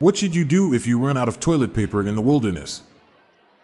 What should you do if you run out of toilet paper in the wilderness?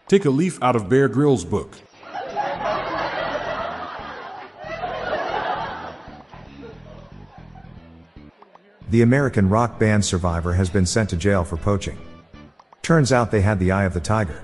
Take a leaf out of Bear Grylls' book. The American rock band Survivor has been sent to jail for poaching. Turns out they had the eye of the tiger.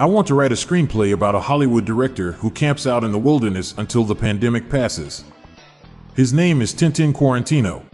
I want to write a screenplay about a Hollywood director who camps out in the wilderness until the pandemic passes. His name is Quentin Quarantino.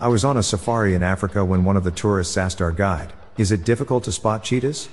I was on a safari in Africa when one of the tourists asked our guide, Is it difficult to spot cheetahs?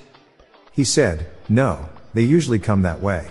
He said, No, they usually come that way.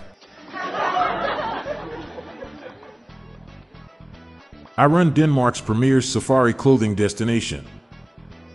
I run Denmark's premier safari clothing destination.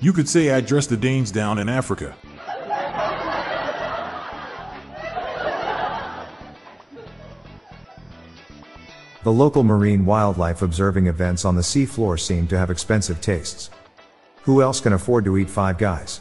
You could say I dress the Danes down in Africa. The local marine wildlife observing events on the sea floor seem to have expensive tastes. Who else can afford to eat five guys?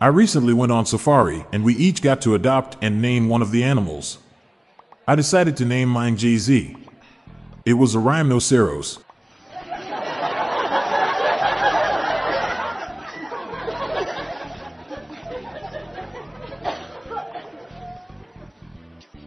I recently went on safari and we each got to adopt and name one of the animals. I decided to name mine Jay Z. It was a rhinoceros.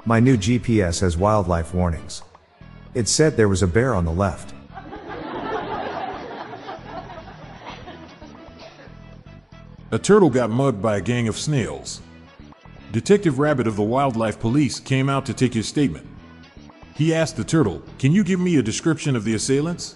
My new GPS has wildlife warnings. It said there was a bear on the left. A turtle got mugged by a gang of snails. Detective Rabbit of the Wildlife Police came out to take his statement. He asked the turtle, Can you give me a description of the assailants?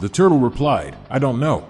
The turtle replied, I don't know.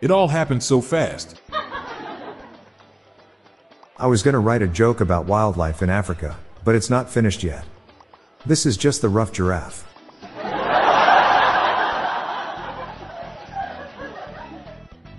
It all happened so fast. I was gonna write a joke about wildlife in Africa, but it's not finished yet. This is just the rough giraffe.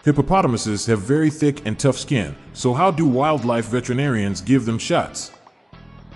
Hippopotamuses have very thick and tough skin, so how do wildlife veterinarians give them shots?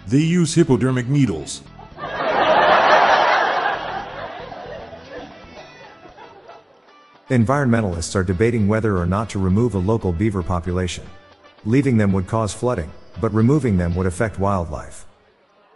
They use hypodermic needles. Environmentalists are debating whether or not to remove a local beaver population. Leaving them would cause flooding, but removing them would affect wildlife.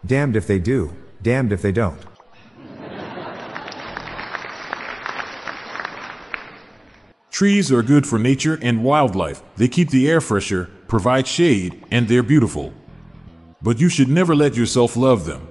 Damned if they do, damned if they don't. Trees are good for nature and wildlife. They keep the air fresher, provide shade, and they're beautiful. But you should never let yourself love them.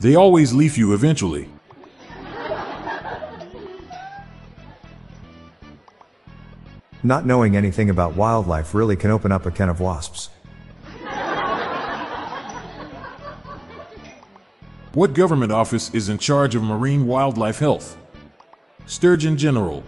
They always leave you eventually. Not knowing anything about wildlife really can open up a can of wasps. What government office is in charge of marine wildlife health? Sturgeon General.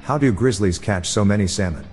How do grizzlies catch so many salmon?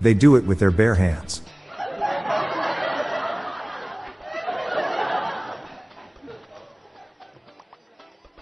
They do it with their bare hands.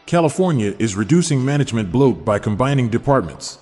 California is reducing management bloat by combining departments.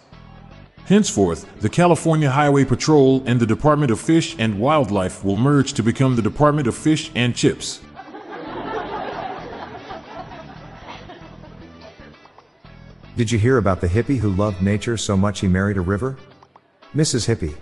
Henceforth, the California Highway Patrol and the Department of Fish and Wildlife will merge to become the Department of Fish and Chips. Did you hear about the hippie who loved nature so much he married a river? Mrs. Hippie.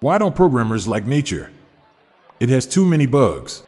Why don't programmers like nature? It has too many bugs.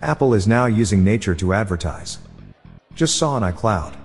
Apple is now using nature to advertise. Just saw on iCloud.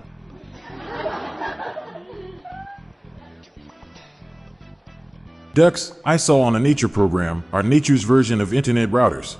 Ducks, I saw on a nature program, are nature's version of internet routers.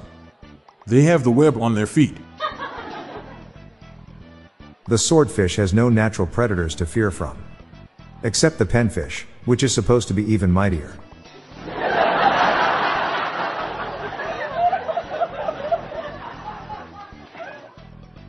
They have the web on their feet. The swordfish has no natural predators to fear from. Except the penfish, which is supposed to be even mightier.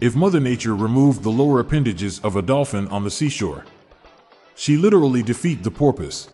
If Mother Nature removed the lower appendages of a dolphin on the seashore, she literally defeat the porpoise.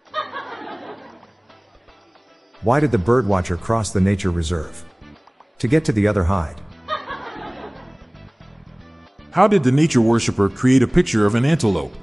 Why did the birdwatcher cross the nature reserve? To get to the other hide. How did the nature worshiper create a picture of an antelope?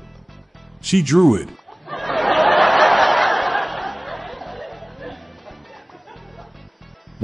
She drew it.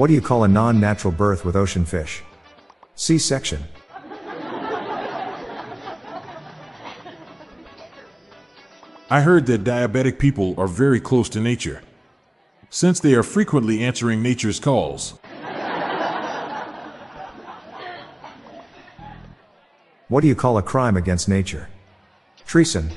What do you call a non natural birth with ocean fish? C section. I heard that diabetic people are very close to nature, since they are frequently answering nature's calls. What do you call a crime against nature? Treason.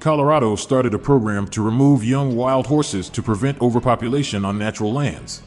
Colorado started a program to remove young wild horses to prevent overpopulation on natural lands.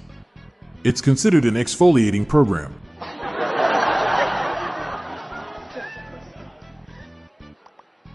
It's considered an exfoliating program.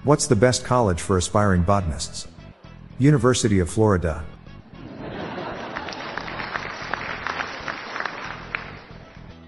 What's the best college for aspiring botanists? University of Florida.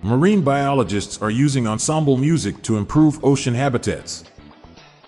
Marine biologists are using ensemble music to improve ocean habitats.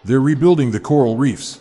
They're rebuilding the coral reefs.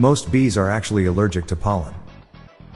Most bees are actually allergic to pollen.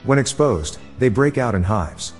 When exposed, they break out in hives.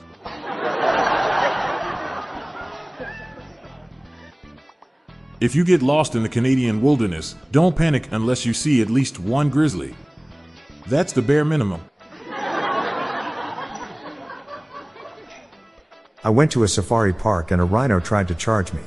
If you get lost in the Canadian wilderness, don't panic unless you see at least one grizzly. That's the bare minimum. I went to a safari park and a rhino tried to charge me.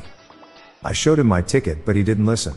I showed him my ticket, but he didn't listen.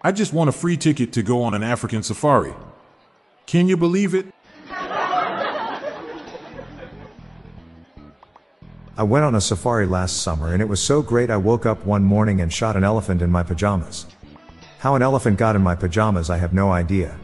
I just want a free ticket to go on an African safari. Can you believe it? I went on a safari last summer and it was so great I woke up one morning and shot an elephant in my pajamas. How an elephant got in my pajamas, I have no idea.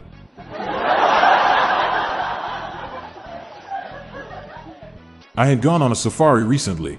I had gone on a safari recently.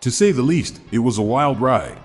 To say the least, it was a wild ride.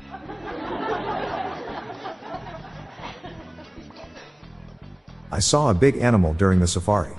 I saw a big animal during the safari.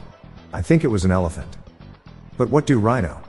I think it was an elephant. But what do rhino?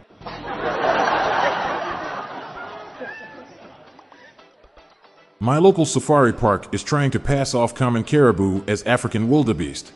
My local safari park is trying to pass off common caribou as African wildebeest.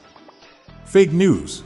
Fake news.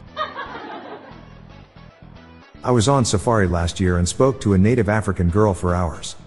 I was on safari last year and spoke to a native African girl for hours.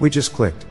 We just clicked.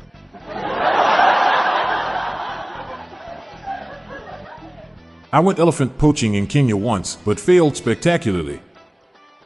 I went elephant poaching in Kenya once, but failed spectacularly.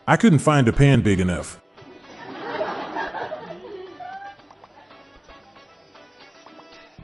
I couldn't find a pan big enough.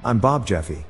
I'm Bob Jeffy.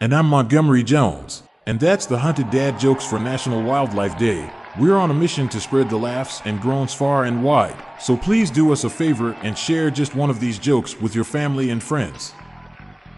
And I'm Montgomery Jones. And that's the Hunted Dad Jokes for National Wildlife Day. We're on a mission to spread the laughs and groans far and wide. So please do us a favor and share just one of these jokes with your family and friends.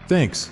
Thanks.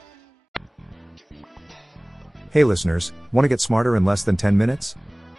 Hey listeners, want to get smarter in less than 10 minutes?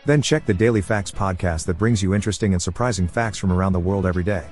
Then check the Daily Facts podcast that brings you interesting and surprising facts from around the world every day.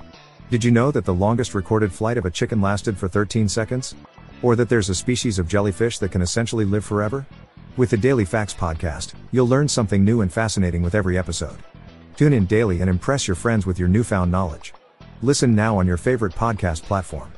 Did you know that the longest recorded flight of a chicken lasted for 13 seconds? Or that there's a species of jellyfish that can essentially live forever? With the Daily Facts podcast, you'll learn something new and fascinating with every episode. Tune in daily and impress your friends with your newfound knowledge. Listen now on your favorite podcast platform.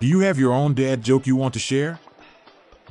Do you have your own dad joke you want to share?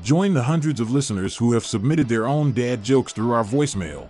Join the hundreds of listeners who have submitted their own dad jokes through our voicemail.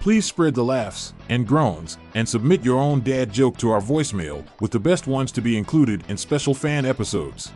Please spread the laughs and groans and submit your own dad joke to our voicemail, with the best ones to be included in special fan episodes.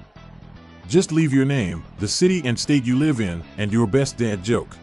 Just leave your name, the city and state you live in, and your best dad joke.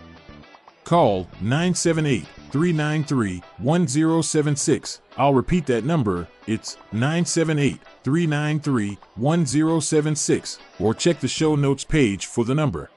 Call 978 393 1076. I'll repeat that number. It's 978 393 1076, or check the show notes page for the number.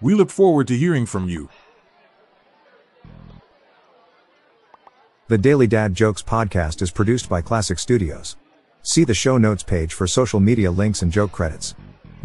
We look forward to hearing from you. The Daily Dad Jokes podcast is produced by Classic Studios. See the show notes page for social media links and joke credits.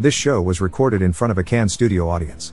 This show was recorded in front of a Can studio audience.